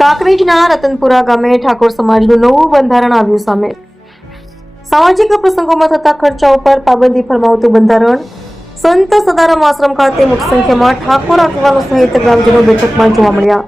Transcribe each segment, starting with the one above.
કાંકરેજના રતનપુરા ગામે ઠાકોર સમાજનું નવું બંધારણ આવ્યું સામે. સામાજિક પ્રસંગોમાં થતા ખર્ચા ઉપર પાબંદી ફરમાવતું બંધારણ. સંત સદારામ આશ્રમ ખાતે મોટી સંખ્યામાં ઠાકોર આગેવાનો સહિત ગ્રામજનો બેઠકમાં જોવા મળ્યા.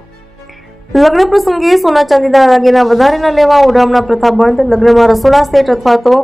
લગ્ન પ્રસંગે સોના ચાંદીના દાગીના વધારે ન લેવા ઉડામણા પ્રથા બંધ. લગ્નમાં રસોડા સેટ અથવા તો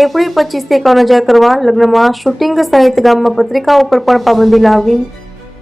એપ્રિલ પચીસથી એકાવન હજાર કરવા લગ્નમાં શૂટિંગ સહિત ગામમાં પત્રિકા ઉપર પણ પાબંદી લાવવી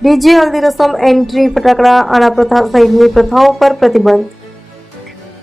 ડીજે હલ્દી રસમ એન્ટ્રી, ફટાકડા આણા પ્રથા સહિતની પ્રથાઓ પર પ્રતિબંધ.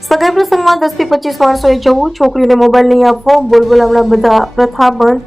સગાઈ પ્રસંગમાં દસથી પચીસ માણસોએ જવું, છોકરીઓને મોબાઈલ નહીં આપવો બોલબોલામણા બધા પ્રથા બંધ.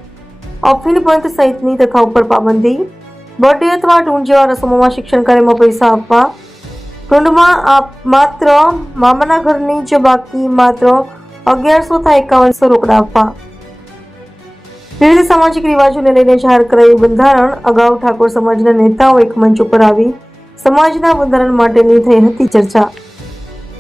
અફીણ બંધ સહિતની પ્રથા ઉપર પાબંદી. બર્થડે અથવા ઢૂંઢ જેવા રસમોમાં શિક્ષણ કાર્યમાં પૈસા આપવા. ઢૂંઢમાં આપ માત્ર મામાના ઘરની જ બાકી માત્ર અગિયારસો થી એકાવનસો રોકડા આપવા. વિવિધ સામાજિક રિવાજોને લઈને જાહેર કરાયું બંધારણ. અગાઉ ઠાકોર સમાજના નેતાઓ એક મંચ ઉપર આવી સમાજના બંધારણ માટેની થઈ હતી ચર્ચા.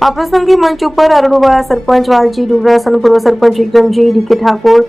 આ પ્રસંગે મંચ ઉપર અરડુવાળા સરપંચ વાલજી ડુંગરાસન પૂર્વ સરપંચ વિક્રમજી ડીકે ઠાકોર,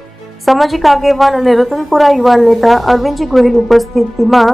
સામાજિક આગેવાન અને રતનપુરા યુવાન નેતા અરવિંદજી ગોહિલ ઉપસ્થિતિમાં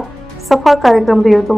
સફળ કાર્યક્રમ રહ્યો હતો.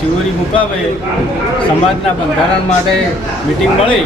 શિવરી મુકામે સમાજના બંધારણ માટે મિટિંગ મળી.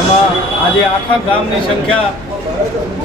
એમાં આજે આખા ગામની સંખ્યા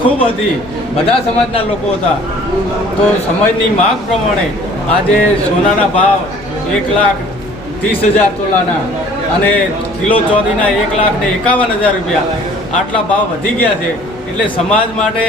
ખૂબ હતી. બધા સમાજના લોકો હતા. તો સમયની માંગ પ્રમાણે આજે સોનાના ભાવ એક લાખ ત્રીસ હજાર તોલાના અને કિલો ચોરીના એક લાખ ને એકાવન હજાર રૂપિયા આટલા ભાવ વધી ગયા છે. એટલે સમાજ માટે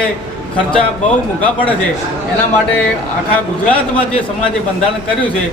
ખર્ચા બહુ મોંઘા પડે છે. એના માટે આખા ગુજરાતમાં જે સમાજે બંધારણ કર્યું છે,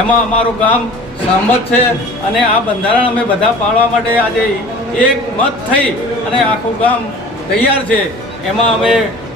એમાં અમારું ગામ સહમત છે અને આ બંધારણ અમે બધા પાળવા માટે આજે એક મત થઈ અને આખું ગામ તૈયાર છે. એમાં અમે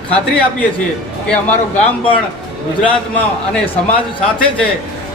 ખાતરી આપીએ છીએ કે અમારું ગામ પણ ગુજરાતમાં અને સમાજ સાથે છે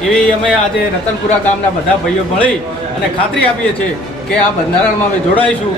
એવી અમે આજે રતનપુરા ગામના બધા ભાઈઓ મળી અને ખાતરી આપીએ છીએ કે આ બંધારણમાં અમે જોડાઈશું.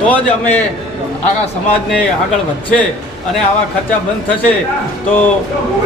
તો જ અમે આખા સમાજને આગળ વધશે અને આવા ખર્ચા બંધ થશે તો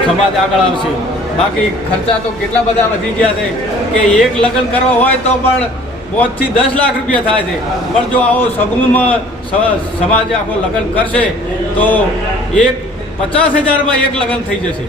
સમાજ આગળ આવશે. બાકી ખર્ચા તો કેટલા બધા વધી ગયા છે. કે એક લગ્ન કરવા હોય તો પણ પાંચથી દસ લાખ રૂપિયા થાય છે. પણ જો આવો સમૂહમાં સ- સમાજ આખો લગ્ન કરશે, તો એક પચાસ હજારમાં એક લગ્ન થઈ જશે.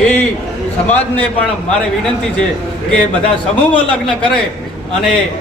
એ સમાજને પણ મારે વિનંતી છે કે બધા સમૂહમાં લગ્ન કરે અને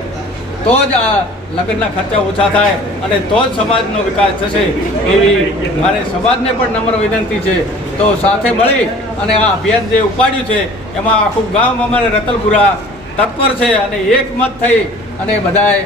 તો જ આ લગ્નના ખર્ચા ઓછા થાય અને તો જ સમાજનો વિકાસ થશે એવી મારે સમાજને પણ નમ્ર વિનંતી છે. તો સાથે મળી અને આ અભિયાન જે ઉપાડ્યું છે, એમાં આખું ગામ અમારે રતલપુરા તત્પર છે અને એકમત થઈ અને બધાએ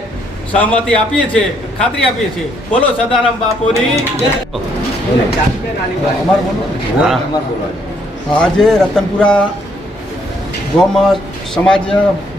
સહમતિ આપીએ છીએ, ખાતરી આપીએ છીએ. બોલો સદારામ બાપુની. આજે રતનપુરા ગામમાં સમાજ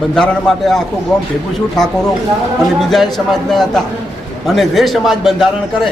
બંધારણ માટે આખું ગોમ ભેગું છું, ઠાકોરો અને બીજા સમાજના હતા. અને જે સમાજ બંધારણ કરે,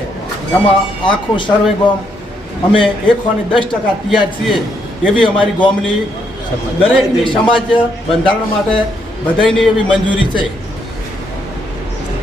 એમાં આખું સર્વે ગોમ, અમે એકસો ને દસ ટકા તૈયાર છીએ એવી અમારી ગોમની દરેકની સમાજ બંધારણ માટે બધાની એવી મંજૂરી છે.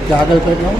કે આગળ કંઈ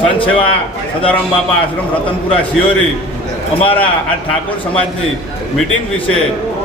સંત સેવા સદારામ બાપા આશ્રમ રતનપુરા શિયોરી અમારા આ ઠાકોર સમાજની મિટિંગ વિશે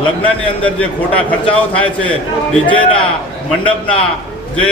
લગ્નની અંદર જે ખોટા ખર્ચાઓ થાય છે, ડીજેના, મંડપના જે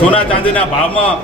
સોના ચાંદીના ભાવમાં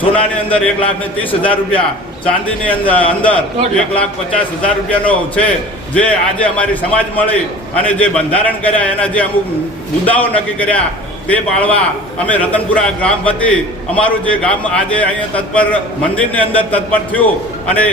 સોનાની અંદર એક લાખ ને ત્રીસ હજાર રૂપિયા, ચાંદીની અંદર અંદર એક લાખ પચાસ હજાર રૂપિયાનો છે, જે આજે અમારી સમાજ મળી અને જે બંધારણ કર્યા, એના જે અમુક મુદ્દાઓ નક્કી કર્યા તે પાળવા અમે રતનપુરા ગામ વતી અમારું જે ગામ આજે અહીંયા તત્પર મંદિરની અંદર તત્પર થયું અને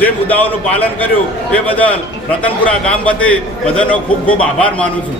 જે મુદ્દાઓનું પાલન કર્યું એ બદલ રતનપુરા ગામ વતી બધાનો ખૂબ ખૂબ આભાર માનું છું.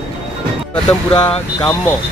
રતનપુરા ગામમાં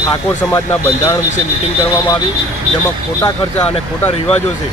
ઠાકોર સમાજના બંધારણ વિશે મિટિંગ કરવામાં આવી, જેમાં ખોટા ખર્ચા અને ખોટા રિવાજો છે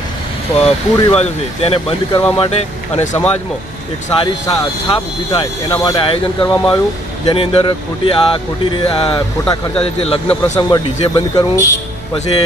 કુરિવાજો છે, તેને બંધ કરવા માટે અને સમાજમાં એક સારી છાપ ઊભી થાય એના માટે આયોજન કરવામાં આવ્યું. જેની અંદર ખોટી આ ખોટી ખોટા ખર્ચા છે, જે લગ્ન પ્રસંગમાં ડીજે બંધ કરવું, પછી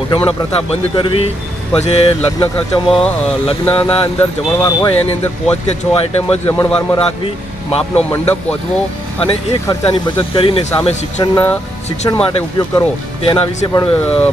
ઓઢમણ પ્રથા બંધ કરવી, પછી લગ્ન ખર્ચામાં લગ્નના અંદર જમણવાર હોય, એની અંદર પાંચ કે છ આઈટમ જ જમણવારમાં રાખવી, માપનો મંડપ પહોંચવો અને એ ખર્ચાની બચત કરીને સામે શિક્ષણના, શિક્ષણ માટે ઉપયોગ કરવો તેના વિશે પણ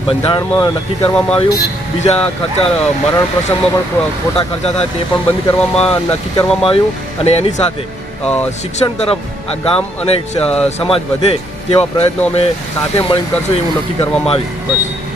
બંધારણમાં નક્કી કરવામાં આવ્યું. બીજા ખર્ચા મરણ પ્રસંગમાં પણ ખોટા ખર્ચા થાય તે પણ બંધ કરવામાં, નક્કી કરવામાં આવ્યું. અને એની સાથે શિક્ષણ તરફ આ ગામ અને સમાજ વધે તેવા પ્રયત્નો અમે સાથે મળીને કરશું એવું નક્કી કરવામાં આવ્યું. બસ.